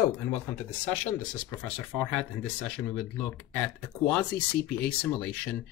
Hello and welcome to this session. This is Professor Farhat. In this session, we would look at a quasi-CPA simulation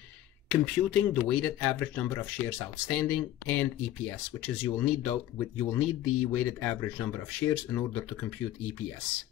computing the weighted average number of shares outstanding and EPS, which is you will need the, you will need the weighted average number of shares in order to compute EPS.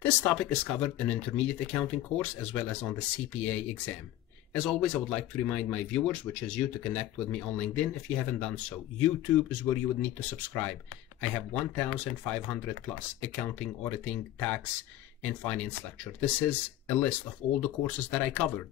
This topic is covered in intermediate accounting course as well as on the CPA exam. As always, I would like to remind my viewers, which is you, to connect with me on LinkedIn if you haven't done so. YouTube is where you would need to subscribe. I have 1,500 plus accounting, auditing, tax, and finance lecture. This is a list of all the courses that I covered,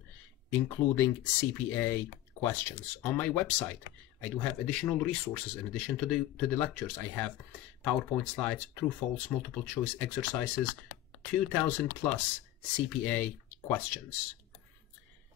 including CPA questions. On my website, I do have additional resources in addition to the, to the lectures. I have PowerPoint slides, true, false, multiple choice exercises, 2,000 plus CPA questions.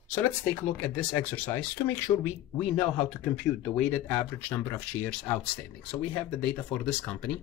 So let's take a look at this exercise to make sure we, we know how to compute the weighted average number of shares outstanding. So we have the data for this company,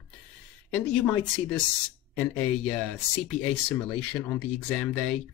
and you might see this in a uh, CPA simulation on the exam day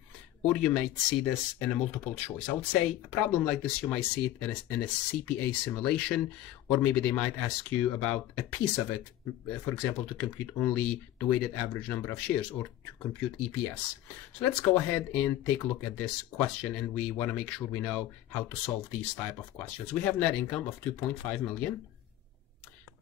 or you might see this in a multiple choice. I would say a problem like this, you might see it in a, in a CPA simulation, or maybe they might ask you about a piece of it, uh, for example, to compute only the weighted average number of shares or to compute EPS. So let's go ahead and take a look at this question, and we want to make sure we know how to solve these type of questions. We have net income of 2.5 million.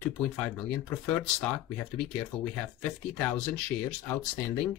2.5 million preferred stock we have to be careful we have 50,000 shares outstanding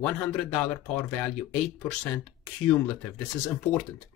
$100 par value, 8% cumulative. This is important.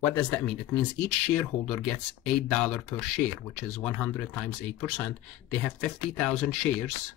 What does that mean? It means each shareholder gets $8 per share, which is 100 times 8%. They have 50,000 shares.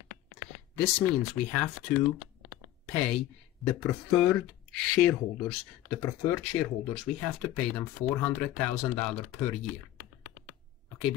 This means we have to pay the preferred shareholders, the preferred shareholders, we have to pay them $400,000 per year. Okay,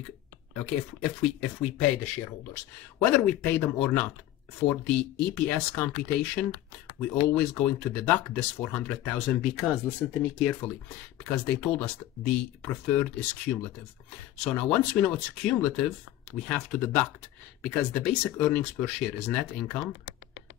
okay, if, if we if we pay the shareholders, whether we pay them or not, for the EPS computation, we always going to deduct this 400,000 because, listen to me carefully, because they told us the preferred is cumulative. So now once we know it's cumulative, we have to deduct because the basic earnings per share is net income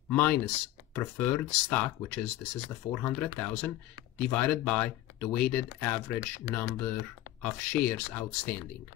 minus preferred stock, which is, this is the 400,000, divided by the weighted average number of shares outstanding.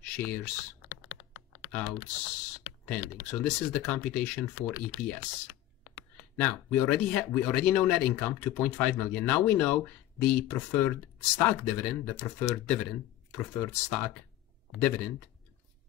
Shares outstanding so this is the computation for EPS. Now, we already have we already know net income, 2.5 million. Now we know the preferred stock dividend, the preferred dividend, preferred stock dividend,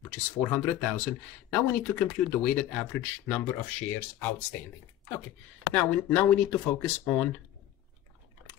which is 400,000. Now we need to compute the weighted average number of shares outstanding. Okay. Now we now we need to focus on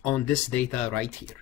on this data right here.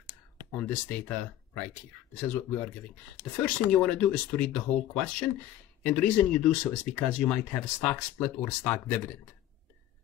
On this data right here. This is what we are giving. The first thing you want to do is to read the whole question and the reason you do so is because you might have a stock split or a stock dividend.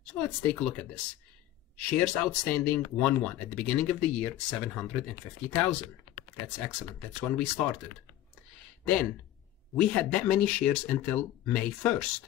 So let's take a look at this. Shares outstanding 1-1 at the beginning of the year, 750,000. That's excellent. That's when we started. Then we had that many shares until May 1st.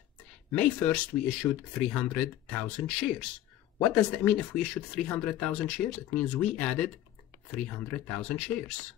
May 1st, we issued 300,000 shares. What does that mean if we issued 300,000 shares? It means we added 300,000 shares.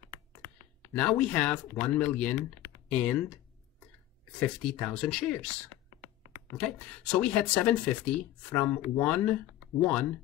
Now we have 1 million and 50,000 shares. Okay, so we had 750 from 1, 1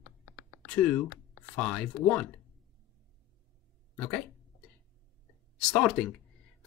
to 5, 1. Okay, starting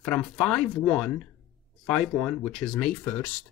from 5, 1, 5, 1, which is May 1st,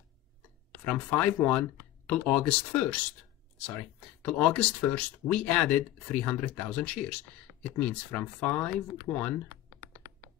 from 5, 1 till August 1st, sorry, till August 1st, we added 300,000 shares. It means from 5, 1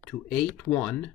to 8, 1,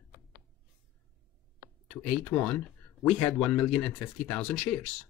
to 8-1, we had 1,050,000 shares.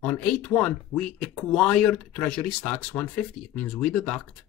On 8-1, we acquired treasury stocks 150. It means we deduct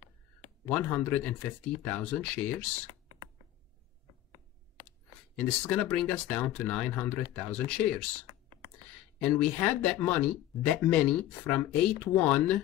150,000 shares. And this is going to bring us down to 900,000 shares. And we had that money, that many, from 8-1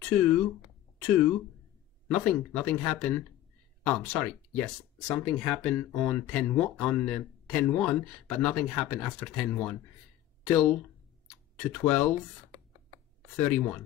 to, 2. nothing, nothing happened. Oh, I'm sorry. Yes, something happened on 10, on uh, 10-1, but nothing happened after 10-1 till to 12-31.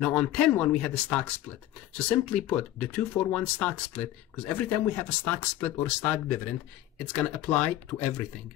Now on 10-1, we had the stock split. So simply put, the 2-for-1 stock split, because every time we have a stock split or a stock dividend, it's going to apply to everything.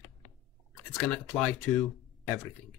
It's going to apply to everything.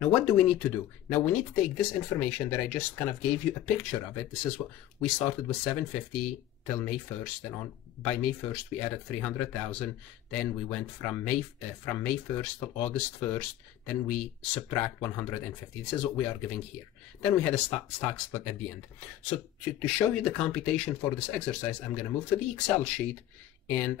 Now, what do we need to do? Now, we need to take this information that I just kind of gave you a picture of it. This is what we started with 750 till May 1st, and on by May 1st, we added 300,000. Then we went from May uh, from May 1st till August 1st. Then we subtract 150. This is what we are giving here. Then we had a stock, stock split at the end. So to, to show you the computation for this exercise, I'm going to move to the Excel sheet and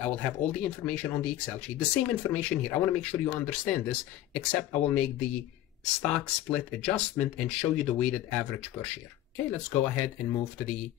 I will have all the information on the Excel sheet. The same information here. I want to make sure you understand this, except I will make the stock split adjustment and show you the weighted average per share. Okay, let's go ahead and move to the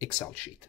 Excel sheet.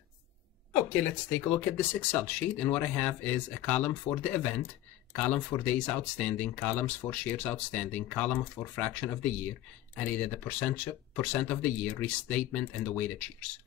Okay, let's take a look at this Excel sheet. And what I have is a column for the event, column for days outstanding, columns for shares outstanding, column for fraction of the year, and either the percent, percent of the year, restatement, and the weighted shares.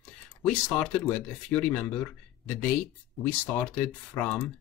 We started with, if you remember, the date we started from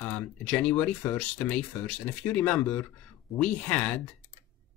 um, January 1st to May 1st. And if you remember, we had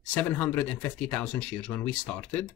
750,000 shares when we started.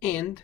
And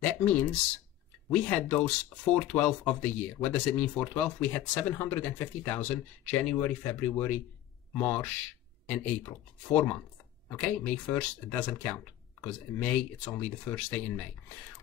that means we had those 412 of the year. What does it mean 412? We had 750,000 January, February, March, and April. Four months. Okay, May 1st, it doesn't count because May, it's only the first day in May.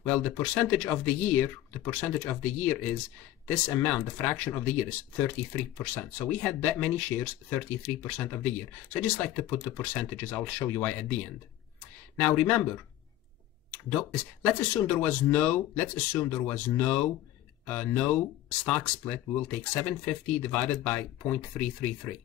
Well, the percentage of the year, the percentage of the year is this amount, the fraction of the year is 33%. So we had that many shares, 33% of the year. So I just like to put the percentages. I'll show you why at the end. Now remember, let's assume there was no, let's assume there was no, uh, no stock split. We will take 750 divided by 0.333.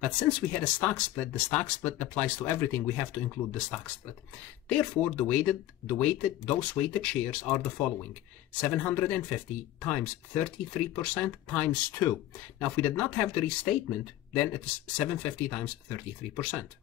But since we had a stock split, the stock split applies to everything. We have to include the stock split. Therefore, the weighted, the weighted, those weighted shares are the following: 750 times 33% times 2. Now, if we did not have the restatement, then it is 750 times 33%.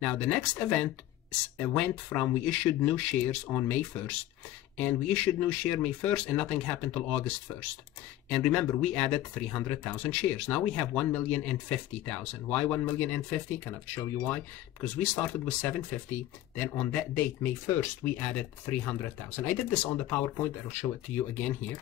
Now, the next event Uh, went from we issued new shares on May 1st and we issued new share May 1st and nothing happened till August 1st. And remember, we added 300,000 shares. Now we have 1,050,000. Why 1,050,000? Can I show you why? Because we started with 750, then on that date, May 1st, we added 300,000. I did this on the PowerPoint. I'll show it to you again here.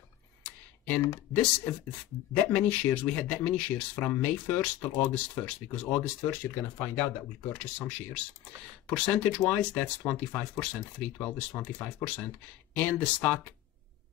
And this, if, if that many shares, we had that many shares from May 1st till August 1st, because August 1st, you're going to find out that we purchased some shares. Percentage-wise, that's 25%. 312 is 25%. And the stock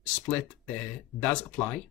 split uh, does apply.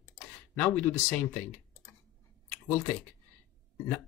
Now we do the same thing. We'll take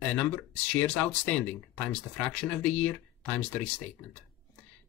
a number shares outstanding times the fraction of the year times the restatement.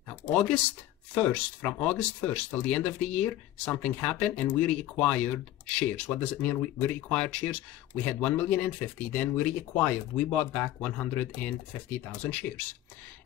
Now August 1st, from August 1st till the end of the year, something happened and we reacquired shares. What does it mean we, reacquired shares? We had 1 million and 50, then we reacquired, we bought back 150,000 shares.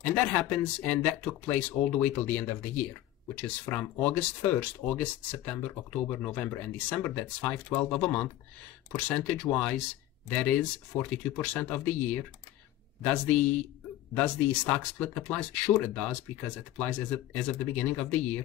And that happens and that took place all the way till the end of the year, which is from August 1st, August, September, October, November, and December. That's 512 of a month. Percentage-wise, that is 42% of the year. Does the does the stock split applies? Sure it does because it applies as, of, as of the beginning of the year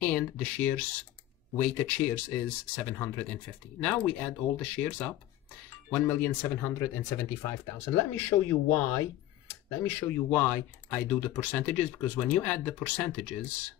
and the shares weighted shares is 750. Now we add all the shares up 1,775,000. Let me show you why let me show you why I do the percentages because when you add the percentages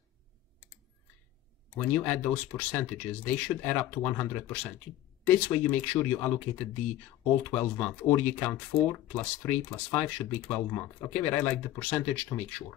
when you add those percentages they should add up to 100%. This way you make sure you allocated the all 12 month or you count 4 plus 3 plus 5 should be 12 month. Okay, but I like the percentage to make sure.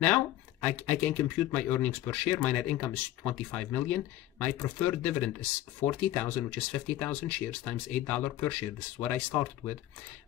Now I, I can compute my earnings per share. My net income is 25 million. My preferred dividend is 40,000 which is 50,000 shares times $8 per share. This is what I started with.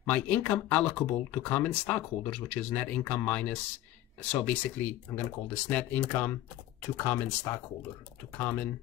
My income allocable to common stockholders which is net income minus so basically I'm going to call this net income to common stockholder to common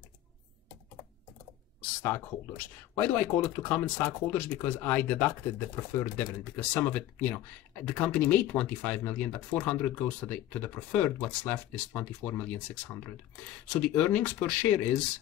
stockholders. Why do I call it to common stockholders? Because I deducted the preferred dividend because some of it, you know, the company made 25 million, but 400 goes to the to the preferred. What's left is 24 million 600. So the earnings per share is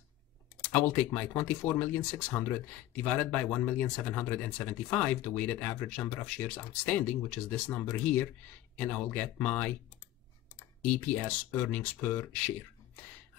I will take my 24,600 divided by 1,775, the weighted average number of shares outstanding, which is this number here, and I will get my EPS earnings per share.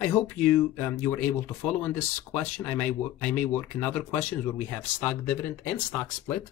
I hope you um, you were able to follow on this question. I may I may work in other questions where we have stock dividend and stock split.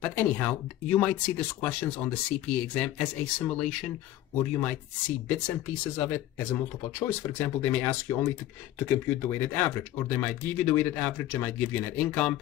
But anyhow, you might see these questions on the CPA exam as a simulation, or you might see bits and pieces of it as a multiple choice. For example, they may ask you only to, to compute the weighted average, or they might give you the weighted average, they might give you net income,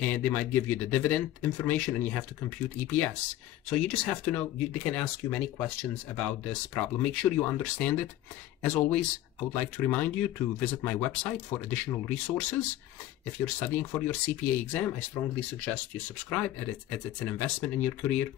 and they might give you the dividend information and you have to compute EPS. So you just have to know, you, they can ask you many questions about this problem. Make sure you understand it. As always, I would like to remind you to visit my website for additional resources. If you're studying for your CPA exam, I strongly suggest you subscribe as it's, as it's an investment in your career.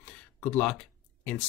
Good luck and